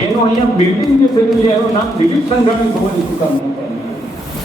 એનું અહીંયા બિલ્ડિંગ જે થયેલું છે, એનું નામ દિલીપ સંઘાણી ભવન શું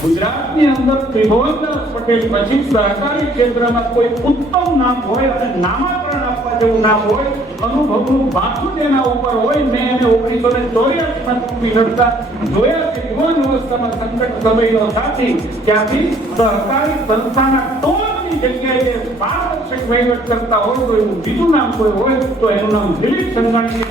ગુજરાતની અંદર ત્રિભુવનદાસ પટેલ પછી સહકારી ક્ષેત્રમાં કોઈ ઉત્તમ નામ હોય અને નામાકરણ આપવા જેવું નામ હોય, અનુભવનું બાથું તેના ઉપર હોય, મેં એને ઓગણીસો ને ચોર્યાસીમાં ચૂંટણી લડતા જોયા છે યુવાન અવસ્થામાં સંકટ સમયનો સાથી. ત્યાંથી સહકારી સંસ્થાના ટોચની જગ્યાએ પારદર્શક વહીવટ કરતા હોય, તો એનું બીજું નામ કોઈ હોય, તો એનું નામ દિલીપ સંઘાણી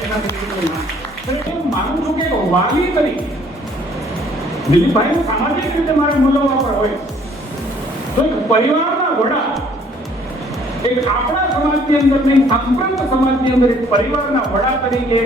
એના નામ. માનું છું કે વાલી તરીકે દિલીપભાઈ સામાજિક રીતે મારે મૂલ્યો પર હોય. તો એક પરિવારના વડા, એક આપણા સમાજની અંદર નહીં સંપ્રંત સમાજની અંદર એક પરિવારના વડા તરીકે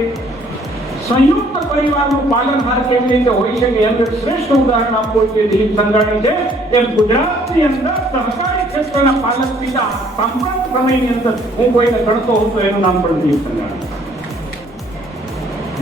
સંયુક્ત પરિવારનું પાલનહાર કેવી રીતે હોઈ શકે એમ એક શ્રેષ્ઠ ઉદાહરણ આપવું જે દિલીપ સંઘાણી છે. એમ ગુજરાતની અંદર સહકારી ક્ષેત્રના પાલક પિતા સંપ્રંત સમયની અંદર હું કોઈને ગણતો તો એનું નામ પણ દિલીપ સંઘાણી.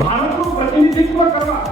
ભારતનું પ્રતિનિધિત્વ કરવા.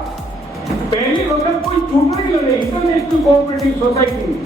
પહેલી વખત કોઈ ચૂંટણી લડે ઇન્ટરનેશનલ કોઓપરેટિવ સોસાયટી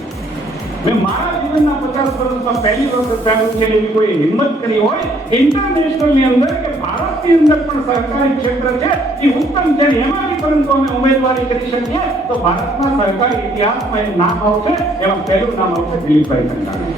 મેં મારા જીવનના પચાસ વર્ષમાં પહેલી વખત જાણ્યું છે એવી કોઈ હિંમત કરી હોય ઇન્ટરનેશનલની અંદર કે ભારતની અંદર પણ સહકારી ક્ષેત્ર છે, એ ઉત્તમ છે એમાંથી પરંતુ અમે ઉમેદવારી કરી શકીએ, તો ભારતના સહકારી ઇતિહાસમાં એક નામ આવશે, એમાં પહેલું નામ આવશે દિલીપભાઈ સંઘાણી.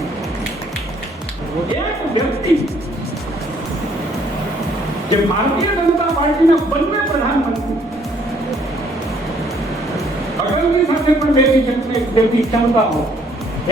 એક વ્યક્તિ જે ભારતીય પાર્ટીના બંને પ્રધાનમંત્રી. અટલજી સાથે પણ બેસી જેથી ક્ષમતા હોય.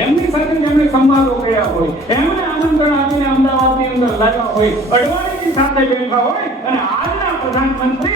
એમની સાથે જેમણે સંવાદો કર્યા હોય, એમણે આમંત્રણ આપીને અમદાવાદની અંદર લાવ્યા હોય, અડવાણીની સાથે બેઠા હોય અને આજના પ્રધાનમંત્રી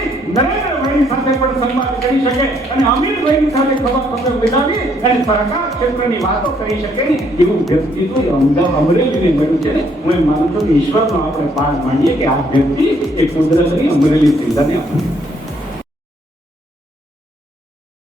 સંવાદ કરી શકે અને અમીરભાઈની સાથે ખબર ખબર મેળવી અને સરકાર ક્ષેત્રની વાતો કરી શકે એવું વ્યક્તિત્વ અમરેલીને મળ્યું છે હું એમ માનું છું કે ઈશ્વરનો આપણે પાર માનીએ કે આ વ્યક્તિ એ કુદરતની અમરેલી જિલ્લાને આપ્યું